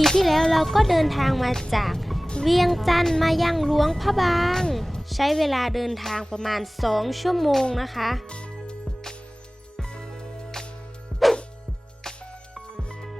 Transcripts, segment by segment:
ีที่แล้วเราก็เดินทางมาจากเวียงจันทร์มายังหลวงพระบาง ใช้เวลาเดินทางประมาณ 2 ชั่วโมงนะคะ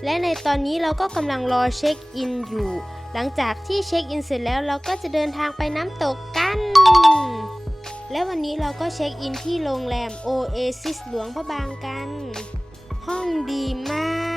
และในตอนนี้เราก็กำลังรอเช็คอินอยู่ หลังจากที่เช็คอินเสร็จแล้วเราก็จะเดินทางไปน้ำตกกัน และวันนี้เราก็เช็คอินที่โรงแรม Oasis หลวงพระบางกัน ห้องดีมาก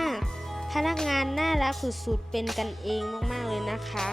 พนักงานน่ารักสุดๆ เป็นกันเองมากๆเลยนะคะ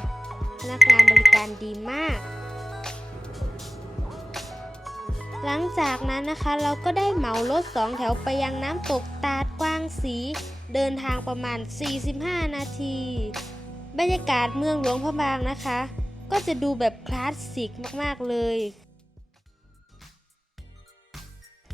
พนักงานบริการดีมาก หลังจากนั้นนะคะเราก็ได้เหมารถสองแถวไปยังน้ำตกตาดกว้างสี เดินทางประมาณ 45 นาที บรรยากาศเมืองหลวงพระบางนะคะ ก็จะดูแบบคลาสสิกมากๆเลย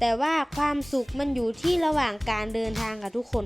แต่ว่าความสุขมันอยู่ที่ระหว่างการเดินทางกับทุกคน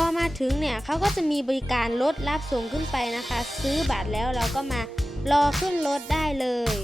อมาถึงเนี่ยเขาก็จะมีบริการรถรับส่งขึ้นไปนะคะ ซื้อบัตรแล้วเราก็มารอขึ้นรถได้เลย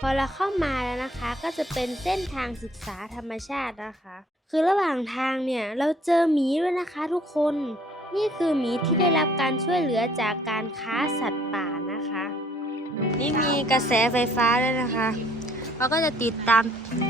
พอเราเข้ามาแล้วนะคะ ก็จะเป็นเส้นทางศึกษาธรรมชาตินะคะ คือระหว่างทางเนี่ย เราเจอหมีด้วยนะคะทุกคน นี่คือหมีที่ได้รับการช่วยเหลือจากการค้าสัตว์ป่านะคะ นี่มีกระแสไฟฟ้าด้วยนะคะเราก็จะติดตาม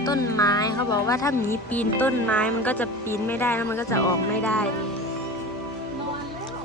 ต้นไม้เขาบอกว่าถ้าหมีปีนต้นไม้มันก็จะปีนไม่ได้แล้วมันก็จะออกไม่ได้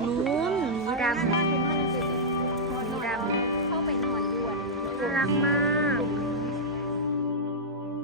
นู้นหมีดำหมีดำเข้าไปนอนด่วนน่ารักมาก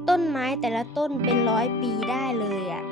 ต้นไม้แต่ละต้นเป็นร้อยปีได้เลยอะ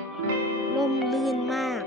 ร่มรื่นมาก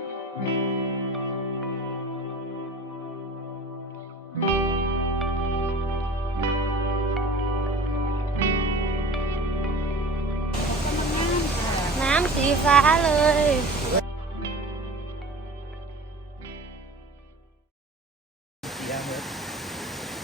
น้ำสีฟ้าเลย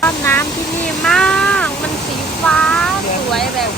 ชอบน้ำที่นี่มาก มันสีฟ้าสวยแบบ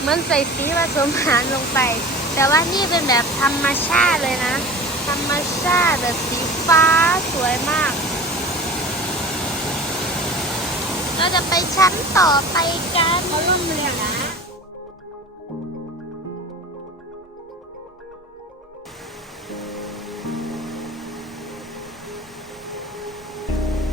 เหมือนใส่สีผสมอาหารลงไป แต่ว่านี่เป็นแบบธรรมชาติเลยนะ ธรรมชาติแบบสีฟ้าสวยมาก เราจะไปชั้นต่อไปกันเขาล่มเลยนะ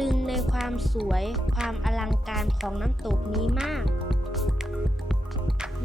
ลึงในความสวยความอลังการของน้ำตกนี้มาก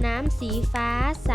น้ำสีฟ้าใส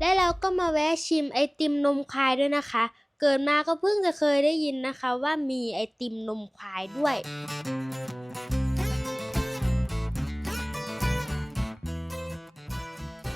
และเราก็มาแวะชิมไอติมนมควายด้วยนะคะ เกิดมาก็เพิ่งจะเคยได้ยินนะคะว่ามีไอติมนมควายด้วย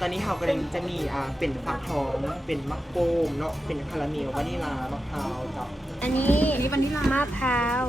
ตอนนี้เรากำลังจะมีอ่าเป็นฟักทองเป็นมะโกมเนาะเป็นคาราเมลวานิลามะพร้าวกับอันนี้นี่วานิลามะพร้าว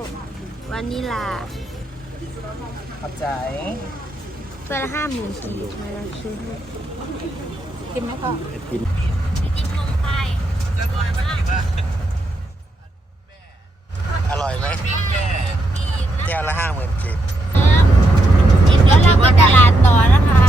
วานิลาขับใจเพื่อละห้าหมื่นสี่มาแล้วซื้อให้กินไหมพ่อไอติมนมควาย อร่อยไหมแก้วละห้าหมื่นกีบ อีกแล้วเราไปตลาดต่อนะคะ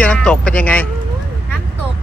ตลาดไอ้ที่น้ำตกเป็นยังไง น้ำตก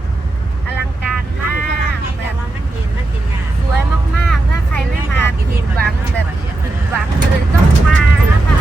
อลังการมากแบแต่บว่ามันเย็นมันกินงาสวยมากๆ ถ้าใครไม่มาผิดหวังแบบผิดหวังเลยต้องมานะคะ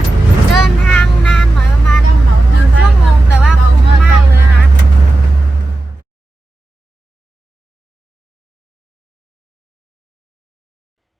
เดินทางนานหน่อยประมาณหนึ่งชั่วโมงแต่ว่าคุ้มมากเลยนะ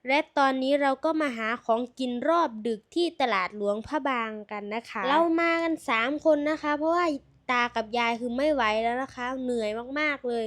และตอนนี้เราก็มาหาของกินรอบดึกที่ตลาดหลวงพระบางกันนะคะ เรามากัน 3 คนนะคะ เพราะว่า ตากับยายคือไม่ไหวแล้วนะคะ เหนื่อยมากๆเลย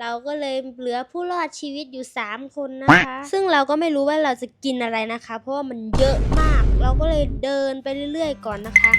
เราก็เลยเหลือผู้รอดชีวิตอยู่ 3 คนนะคะ ซึ่งเราก็ไม่รู้ว่าเราจะกินอะไรนะคะ เพราะว่ามันเยอะมาก เราก็เลยเดินไปเรื่อยๆก่อนนะคะ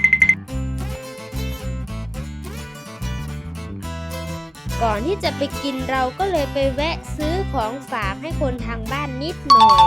ก่อนที่จะไปกินเราก็เลยไปแวะซื้อของฝากให้คนทางบ้านนิดหน่อย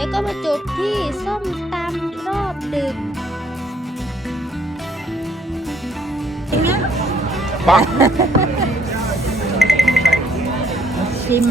แล้วก็มาจบที่ส้มตำรอบดึกปังชิม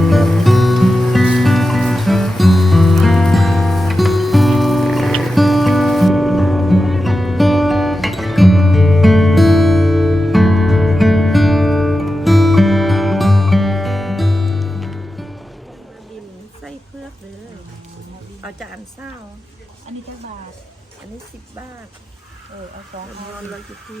ออเอาสองนอนเราจะที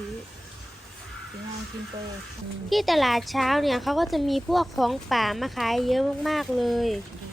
กินงานกินเตยที่ตลาดเช้าเนี่ยเขาก็จะมีพวกของป่ามาขายเยอะมากๆเลย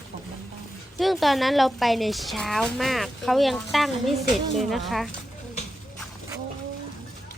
ของบ้านบ้านซึ่งตอนนั้นเราไปในยเช้ามาก เขายังตั้งไม่เสร็จเลยนะคะ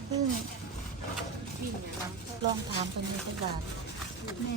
ซึ่งลองถามเป็นเงินจักบาทแม่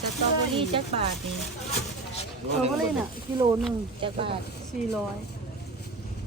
สตรอเบอรี่จักบาทนี่เราก็เลยน่ะกิโลหนึ่งจักบาทสี่ร้อย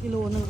กิโลหนึ่ง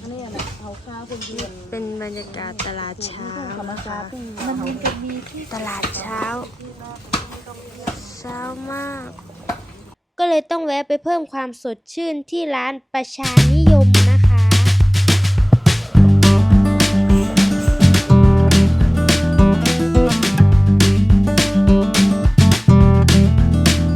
อันนี้อะไรเอาข้าวคนเดียวเป็นบรรยากาศตลาดเช้านะคะมันจะมีที่ตลาดเช้า เช้ามาก ก็เลยต้องแวะไปเพิ่มความสดชื่นที่ร้านประชานิยมนะ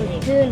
สดชื่น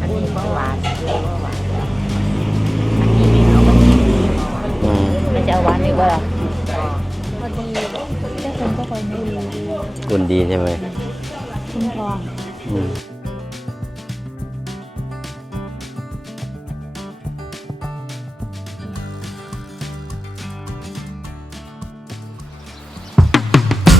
อันนี้เบาหวานเบาหวานอืมมันจะเอาหวานนี่บ่ล่ะพอดีเจ้าคนก็คอยไม่รู้กุนดีใช่ไหมคุ้มครองอืม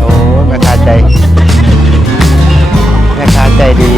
โอ้แม่ค้าใจแม่ค้าใจดี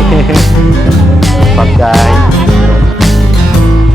ขอบใจ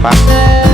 ปัก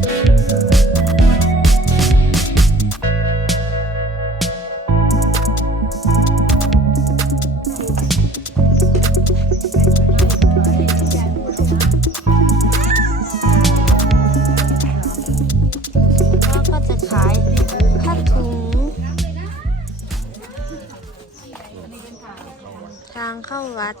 วัด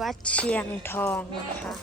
วัดเชียงทองนะคะ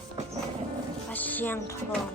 วัดเชียงทอง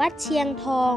วัดเชียงทอง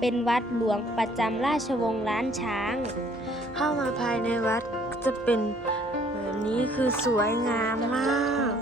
เป็นวัดหลวงประจำราชวงศ์ล้านช้าง เข้ามาภายในวัดก็จะเป็นแบบนี้คือสวยงามมาก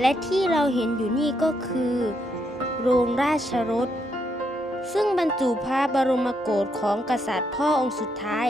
และที่เราเห็นอยู่นี่ก็คือ โรงราชรถซึ่งบรรจุพระบรมโกศของกษัตริย์พ่อองค์สุดท้าย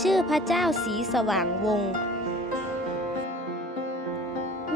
ชื่อพระเจ้าสีสว่างวง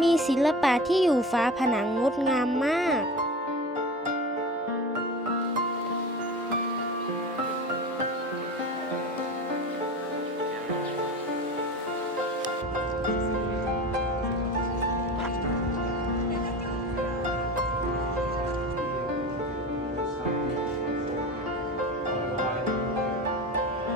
มีศิลปะที่อยู่ฟ้าผนังงดงามมาก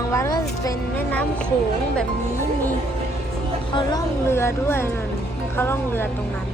ลังวัดก็จะเป็นแม่น้ำโขงแบบนี้มีเขาล่องเรือด้วยนั่นเขาล่องเรือตรงนั้น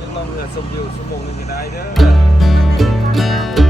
ยังลองเรือสมอยู่สมงหนึงจะได้เด้อ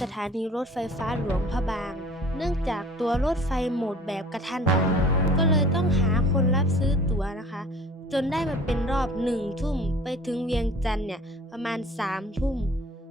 สถานีรถไฟฟ้าหลวงพระบาง เนื่องจากตัวรถไฟหมดแบบกระทันหันก็เลยต้องหาคนรับซื้อตั๋วนะคะ จนได้มาเป็นรอบหนึ่งทุ่มไปถึงเวียงจันทร์เนี่ยประมาณสามทุ่ม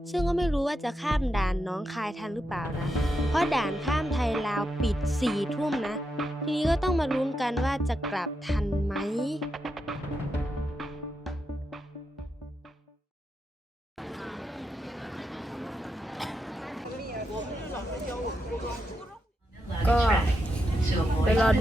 ซึ่งก็ไม่รู้ว่าจะข้ามด่านน้องคายทันหรือเปล่านะ เพราะด่านข้ามไทยลาวปิดสี่ทุ่มนะ ทีนี้ก็ต้องมาลุ้นกันว่าจะกลับทันไหม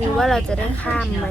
ดูว่าเราจะได้ข้ามไหม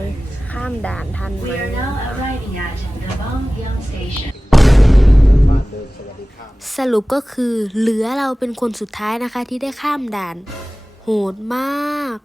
ข้ามด่านทันไหมสรุปก็คือเหลือเราเป็นคนสุดท้ายนะคะที่ได้ข้ามด่าน โหดมาก